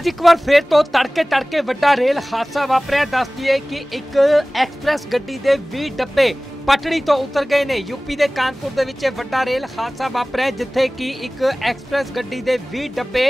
ਅੱਜ ਇੱਕ ਵਾਰ ਫੇਰ ਤੋਂ ਤੜਕੇ ਤੜਕੇ ਵੱਡਾ ਰੇਲ ਹਾਦਸਾ ਵਾਪਰਿਆ। ਦੱਸਦੀ ਹੈ ਕਿ ਇੱਕ ਐਕਸਪ੍ਰੈਸ ਗੱਡੀ ਦੇ 20 ਡੱਬੇ ਪਟੜੀ ਤੋਂ ਉਤਰ ਗਏ ਨੇ। ਯੂਪੀ ਦੇ ਕਾਨਪੁਰ ਦੇ ਵਿੱਚ ਇਹ ਵੱਡਾ ਰੇਲ ਹਾਦਸਾ ਵਾਪਰਿਆ, ਜਿੱਥੇ ਕਿ ਇੱਕ ਐਕਸਪ੍ਰੈਸ ਗੱਡੀ ਦੇ 20 ਡੱਬੇ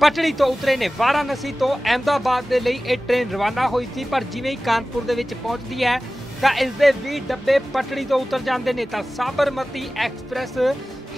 ਪਟੜੀ ਤੋਂ ਉਤਰੇ ਨੇ। ਵਾਰਾਣਸੀ ਤੋਂ ਅਹਿਮਦਾਬਾਦ ਦੇ ਲਈ ਇਹ ਟ੍ਰੇਨ ਰਵਾਨਾ ਹੋਈ ਸੀ, ਪਰ ਜਿਵੇਂ ਹੀ ਕਾਨਪੁਰ ਦੇ ਵਿੱਚ ਪਹੁੰਚਦੀ ਹੈ, ਤਾਂ ਇਸ ਦੇ 20 ਡੱਬੇ ਪਟੜੀ ਤੋਂ ਉਤਰ ਜਾਂਦੇ ਨੇ। ਤਾਂ ਸਾਬਰਮਤੀ ਐਕਸਪ੍ਰੈਸ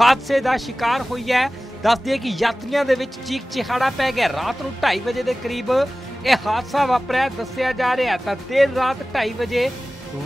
ਹਾਦਸੇ ਦਾ ਸ਼ਿਕਾਰ ਹੋਈ ਹੈ। ਦੱਸਦੀ ਹੈ ਕਿ ਯਾਤਰੀਆਂ ਦੇ ਵਿੱਚ ਚੀਕ ਚਿਹਾੜਾ ਪੈ ਗਿਆ। ਰਾਤ ਨੂੰ 2:30 ਵਜੇ ਦੇ ਕਰੀਬ ਇਹ ਹਾਦਸਾ ਵਾਪਰਿਆ, ਦੱਸਿਆ ਜਾ ਰਿਹਾ ਤਾਂ ਦੇਰ ਰਾਤ 2:30 ਵਜੇ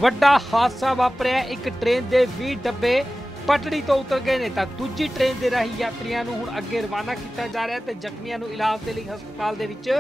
ਵੱਡਾ ਹਾਦਸਾ ਵਾਪਰਿਆ। ਇੱਕ ਟ੍ਰੇਨ ਦੇ 20 ਡੱਬੇ ਪਟੜੀ ਤੋਂ ਉਤਰ ਗਏ ਨੇ। ਤਾਂ ਦੂਜੀ ਟ੍ਰੇਨ ਦੇ ਰਾਹੀਂ ਯਾਤਰੀਆਂ ਨੂੰ ਹੁਣ ਅੱਗੇ ਰਵਾਨਾ ਕੀਤਾ ਜਾ ਰਿਹਾ ਤੇ ਜ਼ਖਮੀਆਂ ਨੂੰ ਇਲਾਜ ਦੇ ਲਈ ਹਸਪਤਾਲ ਦੇ ਵਿੱਚ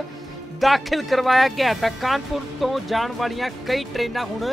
ਦਾਖਲ ਕਰਵਾਇਆ ਗਿਆ ਤਾਂ ਕਾਨਪੁਰ ਤੋਂ ਜਾਣ ਵਾਲੀਆਂ ਕਈ ਟ੍ਰੇਨਾਂ ਹੁਣ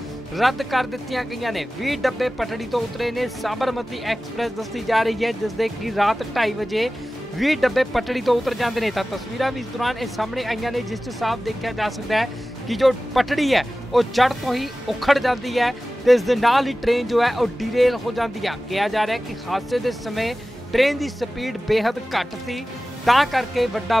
ਰੱਦ ਕਰ ਦਿੱਤੀਆਂ ਗਈਆਂ ਨੇ। 20 ਡੱਬੇ ਪਟੜੀ ਤੋਂ ਉਤਰੇ ਨੇ। ਸਾਬਰਮਤੀ ਐਕਸਪ੍ਰੈਸ ਦੱਸੀ ਜਾ ਰਹੀ ਹੈ, ਜਿਸ ਦੇ ਕਿ ਰਾਤ 2:30 ਵਜੇ 20 ਡੱਬੇ ਪਟੜੀ ਤੋਂ ਉਤਰ ਜਾਂਦੇ ਨੇ। ਤਾਂ ਤਸਵੀਰਾਂ ਵੀ ਇਸ ਦੌਰਾਨ ਇਹ ਸਾਹਮਣੇ ਆਈਆਂ ਨੇ, ਜਿਸ 'ਚ ਸਾਫ਼ ਦੇਖਿਆ ਜਾ ਸਕਦਾ ਹੈ ਕਿ ਜੋ ਪਟੜੀ ਹੈ, ਉਹ ਜੜ ਤੋਂ ਹੀ ਉਖੜ ਜਾਂਦੀ ਹੈ ਤੇ ਇਸ ਦੇ ਨਾਲ ਹੀ ਟ੍ਰੇਨ ਜੋ ਹੈ, ਉਹ ਡੀਰੇਲ ਹੋ ਜਾਂਦੀ ਹੈ। ਕਿਹਾ ਜਾ ਰਿਹਾ ਕਿ ਹਾਦਸੇ ਦੇ ਸਮੇਂ ਟ੍ਰੇਨ ਦੀ ਸਪੀਡ ਬੇहद ਘੱਟ ਸੀ। ਤਾਂ ਕਰਕੇ ਵੱਡਾ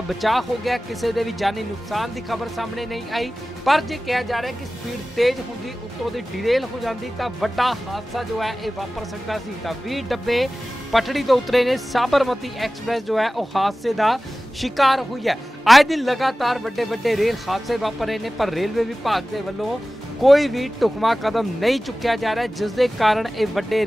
ਬਚਾਅ ਹੋ ਗਿਆ। ਕਿਸੇ ਦੇ ਵੀ ਜਾਨੀ ਨੁਕਸਾਨ ਦੀ ਖਬਰ ਸਾਹਮਣੇ ਨਹੀਂ ਆਈ। ਪਰ ਜੇ ਕਿਹਾ ਜਾ ਰਿਹਾ ਕਿ ਸਪੀਡ ਤੇਜ਼ ਹੁੰਦੀ, ਉੱਤੋਂ ਦੀ ਡਿਰੇਲ ਹੋ ਜਾਂਦੀ, ਤਾਂ ਵੱਡਾ ਹਾਦਸਾ ਜੋ ਹੈ, ਇਹ ਵਾਪਰ ਸਕਦਾ ਸੀ। ਤਾਂ 20 ਡੱਬੇ ਪਟੜੀ ਤੋਂ ਉਤਰੇ ਨੇ। ਸਾਬਰਮਤੀ ਐਕਸਪ੍ਰੈਸ ਜੋ ਹੈ, ਉਹ ਹਾਦਸੇ ਦਾ ਸ਼ਿਕਾਰ ਹੋਈ ਹੈ। ਅੱਜ ਦਿਨ ਲਗਾਤਾਰ ਵੱਡੇ ਵੱਡੇ ਰੇਲ ਹਾਦਸੇ ਵਾਪਰ ਰਹੇ ਨੇ, ਪਰ ਰੇਲਵੇ ਵਿਭਾਗ ਦੇ ਵੱਲੋਂ ਕੋਈ ਵੀ ਢੁਕਮਾ ਕਦਮ ਨਹੀਂ ਚੁੱਕਿਆ ਜਾ ਰਿਹਾ। ਜਿਸ ਦੇ ਕਾਰਨ ਇਹ ਵੱਡੇ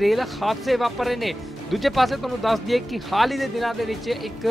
ਰੇਲ ਹਾਦਸੇ ਵਾਪਰ ਰਹੇ ਨੇ। ਦੂਜੇ ਪਾਸੇ ਤੁਹਾਨੂੰ ਦੱਸ ਦਈਏ ਕਿ ਹਾਲ ਹੀ ਦੇ ਦਿਨਾਂ ਦੇ ਵਿੱਚ ਇੱਕ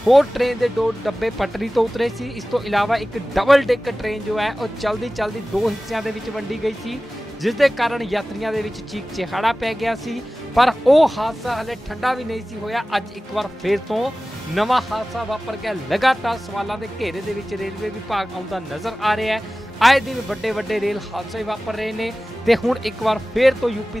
ਹੋਰ ਟ੍ਰੇਨ ਦੇ ਦੋ ਡੱਬੇ ਪਟਰੀ ਤੋਂ ਉਤਰੇ ਸੀ। ਇਸ ਤੋਂ ਇਲਾਵਾ ਇੱਕ ਡਬਲ ਡੈਕ ਟ੍ਰੇਨ ਜੋ ਹੈ, ਉਹ ਚਲਦੀ ਚਲਦੀ ਦੋ ਹਿੱਸਿਆਂ ਦੇ ਵਿੱਚ ਵੰਡੀ ਗਈ ਸੀ, ਜਿਸ ਦੇ ਕਾਰਨ ਯਾਤਰੀਆਂ ਦੇ ਵਿੱਚ ਚੀਕ ਚਿਹਾੜਾ ਪੈ ਗਿਆ ਸੀ। ਪਰ ਉਹ ਹਾਦਸਾ ਹਲੇ ਠੰਡਾ ਵੀ ਨਹੀਂ ਸੀ ਹੋਇਆ। ਅੱਜ ਇੱਕ ਵਾਰ ਫੇਰ ਤੋਂ ਨਵਾਂ ਹਾਦਸਾ ਵਾਪਰ ਗਿਆ। ਲਗਾਤਾਰ ਸਵਾਲਾਂ ਦੇ ਘੇਰੇ ਦੇ ਵਿੱਚ ਰੇਲਵੇ ਵਿਭਾਗ ਆਉਂਦਾ ਨਜ਼ਰ ਆ ਰਿਹਾ ਹੈ। ਆਏ ਦਿਨ ਵੱਡੇ ਵੱਡੇ ਰੇਲ ਹਾਦਸੇ ਵਾਪਰ ਰਹੇ ਨੇ ਤੇ ਹੁਣ ਇੱਕ ਵਾਰ ਫੇਰ ਤੋਂ ਯੂਪੀ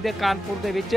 ਦੇ ਕਾਨਪੁਰ ਦੇ ਵਿੱਚ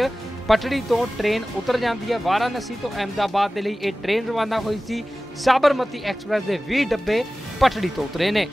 ਪਟੜੀ ਤੋਂ ਟ੍ਰੇਨ ਉਤਰ ਜਾਂਦੀ ਹੈ। ਵਾਰਾਣਸੀ ਤੋਂ ਅਹਿਮਦਾਬਾਦ ਦੇ ਲਈ ਇਹ ਟ੍ਰੇਨ ਰਵਾਨਾ ਹੋਈ ਸੀ। ਸਾਬਰਮਤੀ ਐਕਸਪ੍ਰੈਸ ਦੇ 20 ਡੱਬੇ ਪਟੜੀ ਤੋਂ ਉਤਰੇ ਨੇ।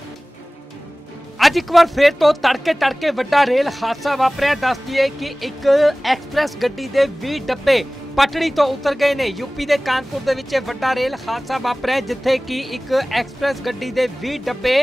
ਅੱਜ ਇੱਕ ਵਾਰ ਫੇਰ ਤੋਂ ਤੜਕੇ ਤੜਕੇ ਵੱਡਾ ਰੇਲ ਹਾਦਸਾ ਵਾਪਰਿਆ। ਦੱਸਦੀ ਹੈ ਕਿ ਇੱਕ ਐਕਸਪ੍ਰੈਸ ਗੱਡੀ ਦੇ 20 ਡੱਬੇ ਪਟੜੀ ਤੋਂ ਉਤਰ ਗਏ ਨੇ। ਯੂਪੀ ਦੇ ਕਾਨਪੁਰ ਦੇ ਵਿੱਚ ਇਹ ਵੱਡਾ ਰੇਲ ਹਾਦਸਾ ਵਾਪਰਿਆ, ਜਿੱਥੇ ਕਿ ਇੱਕ ਐਕਸਪ੍ਰੈਸ ਗੱਡੀ ਦੇ 20 ਡੱਬੇ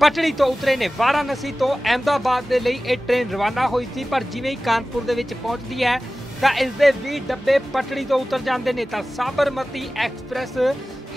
ਪਟੜੀ ਤੋਂ ਉਤਰੇ ਨੇ। ਵਾਰਾਣਸੀ ਤੋਂ ਅਹਿਮਦਾਬਾਦ ਦੇ ਲਈ ਇਹ ਟ੍ਰੇਨ ਰਵਾਨਾ ਹੋਈ ਸੀ, ਪਰ ਜਿਵੇਂ ਹੀ ਕਾਨਪੁਰ ਦੇ ਵਿੱਚ ਪਹੁੰਚਦੀ ਹੈ ਤਾਂ ਇਸ ਦੇ 20 ਡੱਬੇ ਪਟੜੀ ਤੋਂ ਉਤਰ ਜਾਂਦੇ ਨੇ। ਤਾਂ ਸਾਬਰਮਤੀ ਐਕਸਪ੍ਰੈਸ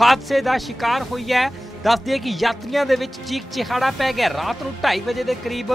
ਹਾਦਸੇ ਦਾ ਸ਼ਿਕਾਰ ਹੋਈ ਹੈ। ਦੱਸਦੀ ਹੈ ਕਿ ਯਾਤਰੀਆਂ ਦੇ ਵਿੱਚ ਚੀਕ ਚਿਹਾੜਾ ਪੈ ਗਿਆ। ਰਾਤ ਨੂੰ 2:30 ਵਜੇ ਦੇ ਕਰੀਬ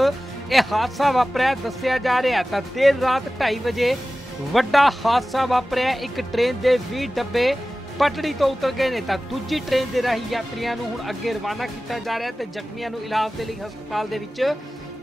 ਇਹ ਹਾਦਸਾ ਵਾਪਰਿਆ, ਦੱਸਿਆ ਜਾ ਰਿਹਾ। ਤਾਂ ਦੇਰ ਰਾਤ 2:30 ਵਜੇ ਵੱਡਾ ਹਾਦਸਾ ਵਾਪਰਿਆ। ਇੱਕ ਟ੍ਰੇਨ ਦੇ 20 ਡੱਬੇ ਪਟੜੀ ਤੋਂ ਉਤਰ ਗਏ ਨੇ। ਤਾਂ ਦੂਜੀ ਟ੍ਰੇਨ ਦੇ ਰਾਹੀਂ ਯਾਤਰੀਆਂ ਨੂੰ ਹੁਣ ਅੱਗੇ ਰਵਾਨਾ ਕੀਤਾ ਜਾ ਰਿਹਾ ਤੇ ਜ਼ਖਮੀਆਂ ਨੂੰ ਇਲਾਜ ਦੇ ਲਈ ਹਸਪਤਾਲ ਦੇ ਵਿੱਚ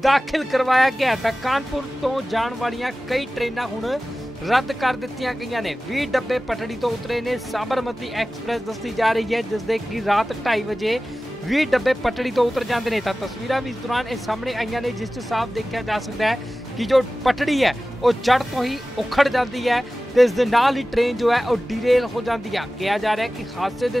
ਦਾਖਲ ਕਰਵਾਇਆ ਗਿਆ। ਤਾਂ ਕਾਨਪੁਰ ਤੋਂ ਜਾਣ ਵਾਲੀਆਂ ਕਈ ਟ੍ਰੇਨਾਂ ਹੁਣ ਰੱਦ ਕਰ ਦਿੱਤੀਆਂ ਗਈਆਂ ਨੇ। 20 ਡੱਬੇ ਪਟੜੀ ਤੋਂ ਉਤਰੇ ਨੇ। ਸਾਬਰਮਤੀ ਐਕਸਪ੍ਰੈਸ ਦੱਸੀ ਜਾ ਰਹੀ ਹੈ ਜਿਸ ਦੇ ਕਿ ਰਾਤ 2:30 ਵਜੇ 20 ਡੱਬੇ ਪਟੜੀ ਤੋਂ ਉਤਰ ਜਾਂਦੇ ਨੇ। ਤਾਂ ਤਸਵੀਰਾਂ ਵੀ ਇਸ ਦੌਰਾਨ ਇਹ ਸਾਹਮਣੇ ਆਈਆਂ ਨੇ, ਜਿਸ 'ਚ ਸਾਫ਼ ਦੇਖਿਆ ਜਾ ਸਕਦਾ ਹੈ ਕਿ ਜੋ ਪਟੜੀ ਹੈ, ਉਹ ਜੜ ਤੋਂ ਹੀ ਉਖੜ ਜਾਂਦੀ ਹੈ ਤੇ ਇਸ ਦੇ ਨਾਲ ਹੀ ਟ੍ਰੇਨ ਜੋ ਹੈ, ਉਹ ਡੀਰੇਲ ਹੋ ਜਾਂਦੀ ਹੈ। ਕਿਹਾ ਜਾ ਰਿਹਾ ਹੈ ਕਿ ਹਾਦਸੇ ਦੇ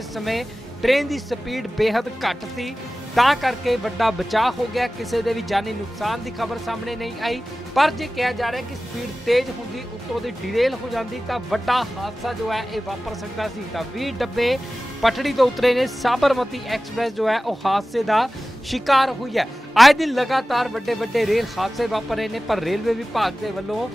ਸਮੇਂ ਟ੍ਰੇਨ ਦੀ ਸਪੀਡ ਬੇहद ਘੱਟ ਸੀ। ਤਾਂ ਕਰਕੇ ਵੱਡਾ ਬਚਾਅ ਹੋ ਗਿਆ। ਕਿਸੇ ਦੇ ਵੀ ਜਾਨੀ ਨੁਕਸਾਨ ਦੀ ਖਬਰ ਸਾਹਮਣੇ ਨਹੀਂ ਆਈ। ਪਰ ਜੇ ਕਿਹਾ ਜਾ ਰਿਹਾ ਕਿ ਸਪੀਡ ਤੇਜ਼ ਹੁੰਦੀ, ਉੱਤੋਂ ਦੀ ਡੀਰੇਲ ਹੋ ਜਾਂਦੀ, ਤਾਂ ਵੱਡਾ ਹਾਦਸਾ ਜੋ ਹੈ, ਇਹ ਵਾਪਰ ਸਕਦਾ ਸੀ। ਤਾਂ 20 ਡੱਬੇ ਪਟੜੀ ਤੋਂ ਉਤਰੇ ਨੇ। ਸਾਬਰਮਤੀ ਐਕਸਪ੍ਰੈਸ ਜੋ ਹੈ, ਉਹ ਹਾਦਸੇ ਦਾ ਸ਼ਿਕਾਰ ਹੋਈ ਹੈ। ਆਏ ਦਿਨ ਲਗਾਤਾਰ ਵੱਡੇ ਵੱਡੇ ਰੇਲ ਹਾਦਸੇ ਵਾਪਰ ਰਹੇ ਨੇ, ਪਰ ਰੇਲਵੇ ਵਿਭਾਗ ਦੇ ਵੱਲੋਂ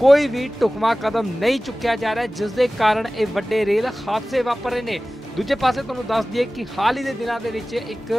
ਕੋਈ ਵੀ ਢੁਕਮਾ ਕਦਮ ਨਹੀਂ ਚੁੱਕਿਆ ਜਾ ਰਿਹਾ। ਜਿਸ ਦੇ ਕਾਰਨ ਇਹ ਵੱਡੇ ਰੇਲ ਹਾਦਸੇ ਵਾਪਰ ਰਹੇ ਨੇ। ਦੂਜੇ ਪਾਸੇ ਤੁਹਾਨੂੰ ਦੱਸ ਦਈਏ ਕਿ ਹਾਲ ਹੀ ਦੇ ਦਿਨਾਂ ਦੇ ਵਿੱਚ ਇੱਕ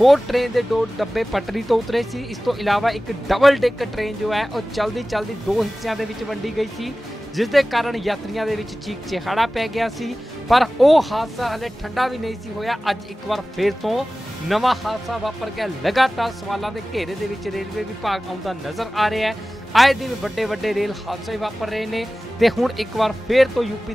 ਹੋਰ ਟ੍ਰੇਨ ਦੇ ਦੋ ਡੱਬੇ ਪਟਰੀ ਤੋਂ ਉਤਰੇ ਸੀ। ਇਸ ਤੋਂ ਇਲਾਵਾ ਇੱਕ ਡਬਲ ਡੈਕ ਟ੍ਰੇਨ ਜੋ ਹੈ, ਉਹ ਚਲਦੀ ਚਲਦੀ ਦੋ ਹਿੱਸਿਆਂ ਦੇ ਵਿੱਚ ਵੰਡੀ ਗਈ ਸੀ, ਜਿਸ ਦੇ ਕਾਰਨ ਯਾਤਰੀਆਂ ਦੇ ਵਿੱਚ ਚੀਕ ਚਿਹਾੜਾ ਪੈ ਗਿਆ ਸੀ। ਪਰ ਉਹ ਹਾਦਸਾ ਹਲੇ ਠੰਡਾ ਵੀ ਨਹੀਂ ਸੀ ਹੋਇਆ। ਅੱਜ ਇੱਕ ਵਾਰ ਫੇਰ ਤੋਂ ਨਵਾਂ ਹਾਦਸਾ ਵਾਪਰ ਗਿਆ। ਲਗਾਤਾਰ ਸਵਾਲਾਂ ਦੇ ਘੇਰੇ ਦੇ ਵਿੱਚ ਰੇਲਵੇ ਵਿਭਾਗ ਆਉਂਦਾ ਨਜ਼ਰ ਆ ਰਿਹਾ ਹੈ। ਆਏ ਦਿਨ ਵੱਡੇ ਵੱਡੇ ਰੇਲ ਹਾਦਸੇ ਵਾਪਰ ਰਹੇ ਨੇ ਤੇ ਹੁਣ ਇੱਕ ਵਾਰ ਫੇਰ ਤੋਂ ਯੂਪੀ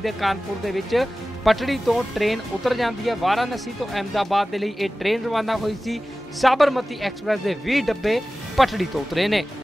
ਦੇ ਕਾਨਪੁਰ ਦੇ ਵਿੱਚ ਪਟੜੀ ਤੋਂ ਟ੍ਰੇਨ ਉਤਰ ਜਾਂਦੀ ਹੈ। ਵਾਰਾਣਸੀ ਤੋਂ ਅਹਿਮਦਾਬਾਦ ਦੇ ਲਈ ਇਹ ਟ੍ਰੇਨ ਰਵਾਨਾ ਹੋਈ ਸੀ। ਸਾਬਰਮਤੀ ਐਕਸਪ੍ਰੈਸ ਦੇ 20 ਡੱਬੇ ਪਟੜੀ ਤੋਂ ਉਤਰੇ ਨੇ।